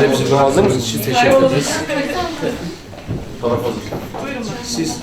Hepsi hazır mısınız? Siz teşekkür ederiz. Siz.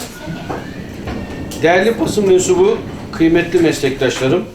Değerli basın mensubu, kıymetli meslektaşlarım,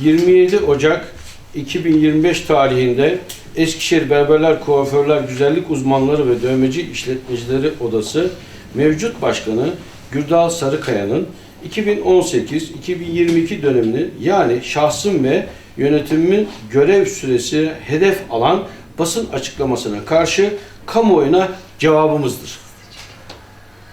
27 Ocak 2025 tarihinde Eskişehir Berberler, Kuaförler, Güzellik Uzmanları ve Dövmeci İşletmecileri Odası mevcut başkanı Gürdal Sarıkaya'nın 2018-2022 dönemini yani şahsım ve yönetimimin görev süresi hedef alan basın açıklamasına karşı kamuoyuna cevabımızdır.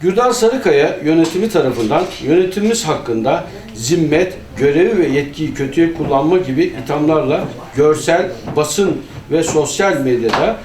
Gürdal Sarıkaya yönetimi tarafından yönetimimiz hakkında zimmet, görevi ve yetkiyi kötüye kullanma gibi ithamlarla görsel, basın ve sosyal medyada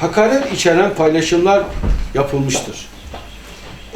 hakaret içeren paylaşımlar yapılmıştır.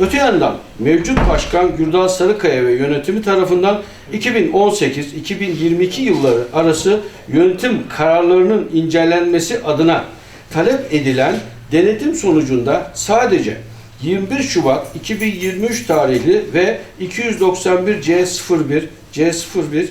Öte yandan mevcut başkan Gürdal Sarıkaya ve yönetimi tarafından 2018-2022 yılları arası yönetim kararlarının incelenmesi adına talep edilen denetim sonucunda sadece 21 Şubat 2023 tarihli ve 291 C01 C01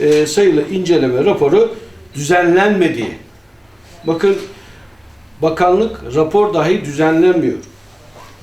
e, sayılı inceleme raporu düzenlenmediği. Bakın bakanlık rapor dahi düzenlenmiyor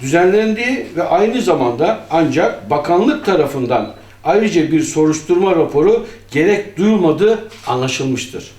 düzenlendiği ve aynı zamanda ancak bakanlık tarafından ayrıca bir soruşturma raporu gerek duyulmadığı anlaşılmıştır.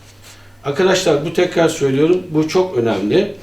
Arkadaşlar bu tekrar söylüyorum bu çok önemli.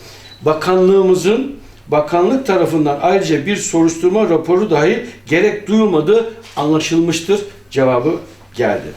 Bakanlığımızın bakanlık tarafından ayrıca bir soruşturma raporu dahi gerek duyulmadığı anlaşılmıştır cevabı geldi.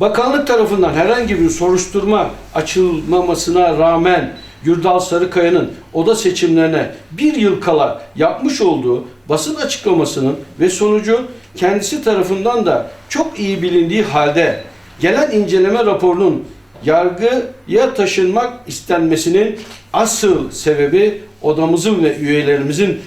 Bakanlık tarafından herhangi bir soruşturma açılmamasına rağmen Gürdal Sarıkaya'nın oda seçimlerine bir yıl kala yapmış olduğu basın açıklamasının ve sonucu kendisi tarafından da çok iyi bilindiği halde gelen inceleme raporunun yargıya taşınmak istenmesinin asıl sebebi odamızın ve üyelerimizin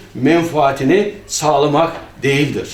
menfaatini sağlamak değildir.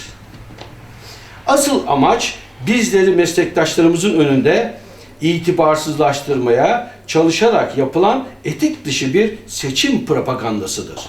Asıl amaç bizleri meslektaşlarımızın önünde itibarsızlaştırmaya çalışarak yapılan etik dışı bir seçim propagandasıdır.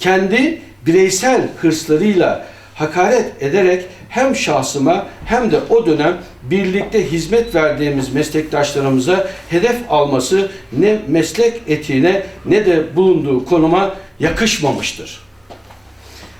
Kendi bireysel hırslarıyla hakaret ederek hem şahsıma hem de o dönem birlikte hizmet verdiğimiz meslektaşlarımıza hedef alması ne meslek etiğine ne de bulunduğu konuma yakışmamıştır.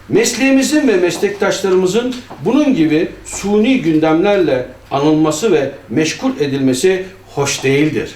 Mesleğimizin ve meslektaşlarımızın bunun gibi suni gündemlerle anılması ve meşgul edilmesi hoş değildir.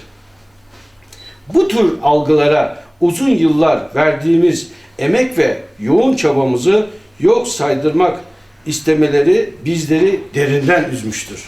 Bu tür algılara uzun yıllar verdiğimiz emek ve yoğun çabamızı yok saydırmak istemeleri bizleri derinden üzmüştür.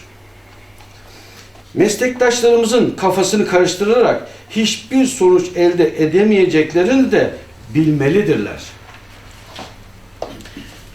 Meslektaşlarımızın kafasını karıştırarak hiçbir sonuç elde edemeyeceklerini de bilmelidirler.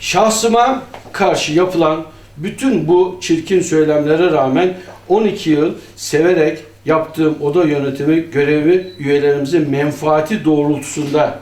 Şahsıma karşı yapılan bütün bu çirkin söylemlere rağmen 12 yıl severek yaptığım oda yönetimi görevi üyelerimizin menfaati doğrultusunda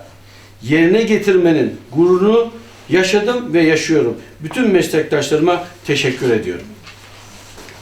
yerine getirmenin gururunu yaşadım ve yaşıyorum. Bütün meslektaşlarıma teşekkür ediyorum.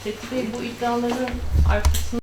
Fethi bu iddiaları arkasında